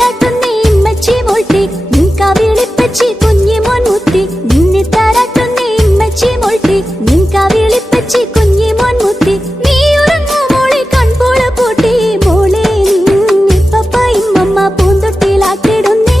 താരാട്ടുന്നേ ഇമ്മച്ചി മോൾട്ടി. നിൻകാ വിളിപ്പച്ചി കുഞ്ഞി മോൻ മുത്തി. നിന്നെ താരാട്ടുന്നേ ഇമ്മച്ചി മോൾട്ടി. നിൻകാ വിളിപ്പച്ചി കുഞ്ഞി മോൻ മുത്തി. നീ ഉറങ്ങൂ മോളെ കൺപോള പൂട്ടി. മോളെ നിന്നിപ്പപ്പ ഇമ്മമ്മ പൂന്തൊട്ടിലാട്ടിടുന്നേ.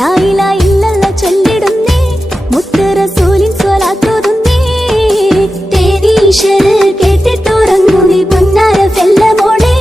ലായില ഇല്ലല്ല ചൊല്ലിടുന്നേ. മുത്ത് റസൂലിൻ സ്വലാത്തോതുന്നേ. തേനീശൽ കേട്ടിട്ടുറങ്ങൂ നീ പൊന്നാര ഫെല്ല മോളെ.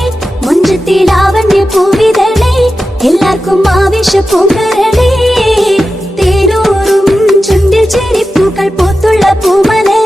മുഞ്ചത്തിൽ ആവണ്യ പൂവിതളേ എല്ലാവർക്കും ആവേശ പൂങ്കരളേ തേരൂറും ചുണ്ടിൽ ചെരിപ്പൂക്കൾ പോത്തുള്ള പൂമലേ.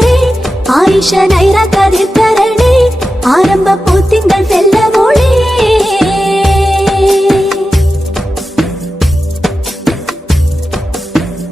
ആയിഷ നൈറ കതിർക്കരളേ ആരംഭ പൂത്തിങ്കൾ ഫെല്ല മോളേ.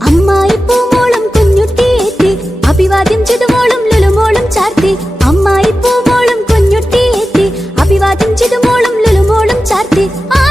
അമ്മായി പൂമോളും കുഞ്ഞുട്ടിയെത്തി അഭിവാദ്യം ചെയ്തുമോളും ലുലുമോളും അഭിവാദ്യം ലുലുമോളും ചാർത്തി. ആനന്ദം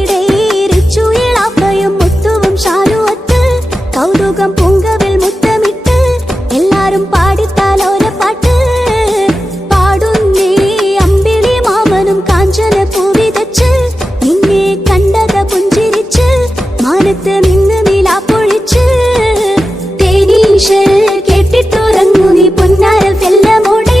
തേനീശൽ കേട്ടിട്ടുറങ്ങു നീ പൊന്നാര ഫെല്ലമോടെ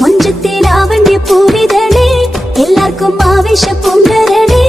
മുഞ്ചത്തിൽ ആവണ്യ പൂവിതളേ എല്ലാവർക്കും ആവേശ പൊങ്കരടേ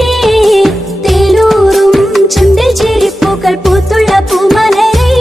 തേലൂറും ചുണ്ടിൽ ചെരിപ്പൂക്കൾ പൂത്തുള്ള പൂമലരേ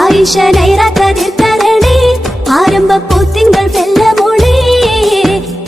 ആയിഷ നൈറ കതിർക്കരടേ ആരംഭ പൂത്തിങ്കൾ ഫെല്ലമോളേ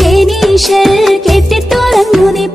തേനീശൽ കേട്ടിട്ടുറങ്ങു നീ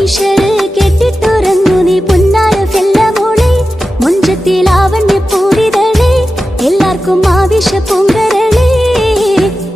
തേനീശൽ കെട്ടിത്തുറങ്ങു നീ പൊന്നാര ഫെല്ലമോളെ മുഞ്ചത്തിൽ ആവണ്യ എല്ലാവർക്കും ആവശ്യ പൊങ്കരളേ.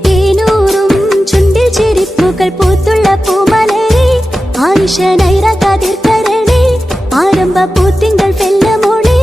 തേനൂറും ചുണ്ടിൽ ചെരിപ്പുകൾ പൂത്തുള്ള പൂമലരേ. ആയിഷ നൈറ കതിർക്കരളേ ആരംഭ പൂത്തിങ്കൾ ഫെല്ലമോളെ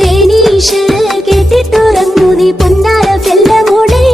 തേനീശൽ കേട്ടിട്ടുറങ്ങു നീ പൊന്നാര ഫെല്ലമോളെ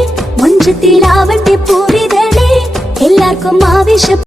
മുഞ്ചത്തിൽ എല്ലാവർക്കും ആവശ്യ